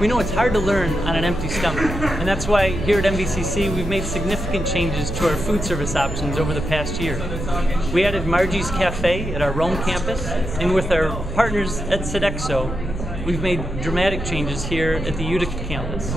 We know it's hard to learn on an empty stomach, and that's why here at MVCC we've made significant changes to our food service options over the past year. We added Margie's Cafe at our Rome campus, and with our partners at Sodexo, we've made dramatic changes here at the Utica campus.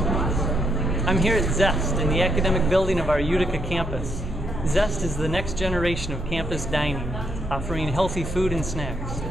I'm here at Zest in the academic building of our Utica campus. Zest is the next generation of campus dining, offering healthy food and snacks.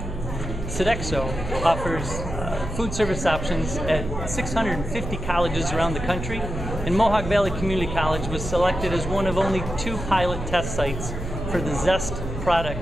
Sodexo offers uh, food service options at 650 colleges around the country, and Mohawk Valley Community College was selected as one of only two pilot test sites for the Zest product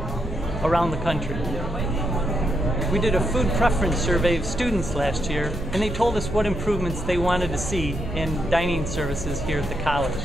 around the country. We did a food preference survey of students last year, and they told us what improvements they wanted to see in dining services here at the college.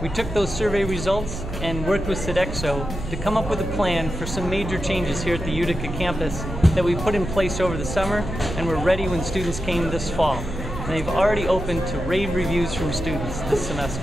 We took those survey results and worked with Sodexo to come up with a plan for some major changes here at the Utica campus that we put in place over the summer and were ready when students came this fall. And they've already opened to rave reviews from students this semester.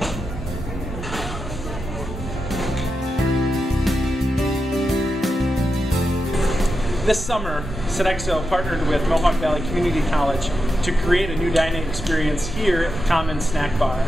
This summer, Sodexo partnered with Mohawk Valley Community College to create a new dining experience here at the Common Snack Bar.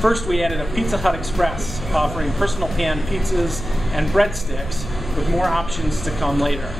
First, we added a Pizza Hut Express, offering personal pan pizzas and breadsticks, with more options to come later.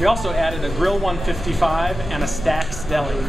We also added a Grill 155 and a Stacks Deli.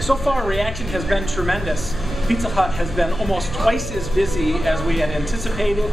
So far, reaction has been tremendous. Pizza Hut has been almost twice as busy as we had anticipated.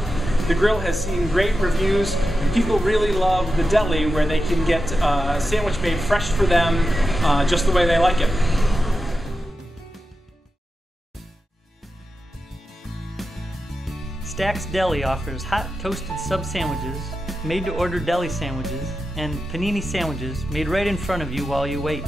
The grill has seen great reviews. And people really love the deli where they can get a sandwich made fresh for them uh, just the way they like it. Stacks Deli offers hot toasted sub sandwiches, made to order deli sandwiches, and panini sandwiches made right in front of you while you wait.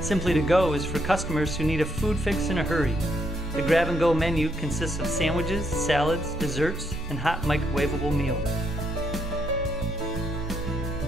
Simply to Go is for customers who need a food fix in a hurry. The grab and go menu consists of sandwiches, salads, desserts, and hot microwavable meals.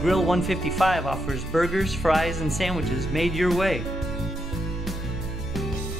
Grill 155 offers burgers, fries, and sandwiches made your way.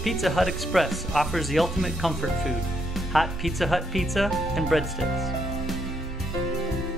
Pizza Hut Express offers the ultimate comfort food hot Pizza Hut pizza and breadsticks.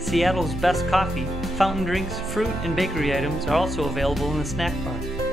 Seattle's best coffee, fountain drinks, fruit, and bakery items are also available in the snack bar.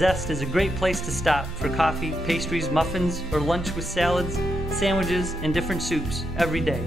Zest is a great place to stop for coffee, pastries, muffins, or lunch with salads, sandwiches, and different soups every day.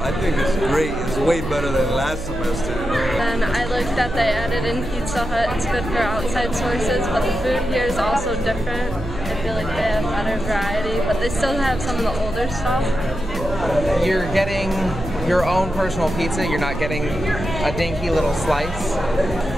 I think it's great. It's way better than last semester. And I like that they added in Pizza Hut. It's good for outside sources, but the food here is also different. I feel like they have better variety, but they still have some of the older stuff. You're getting your own personal pizza. You're not getting a dinky little slice.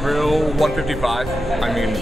Grill 155. I mean,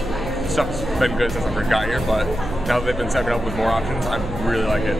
stuff's been good since I first got here, but now that they've been stepping up with more options, I really like it.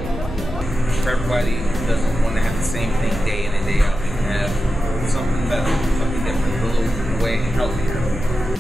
For everybody who doesn't want to have the same thing day in and day out, you can have something better, something different, a little way healthier.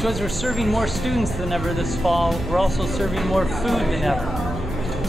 So as we're serving more students than ever this fall, we're also serving more food than ever.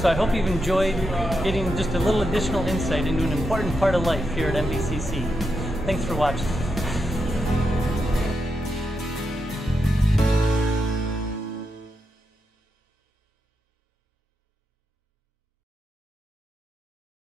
So I hope you've enjoyed getting just a little additional insight into an important part of life here at MVCC. Thanks for watching.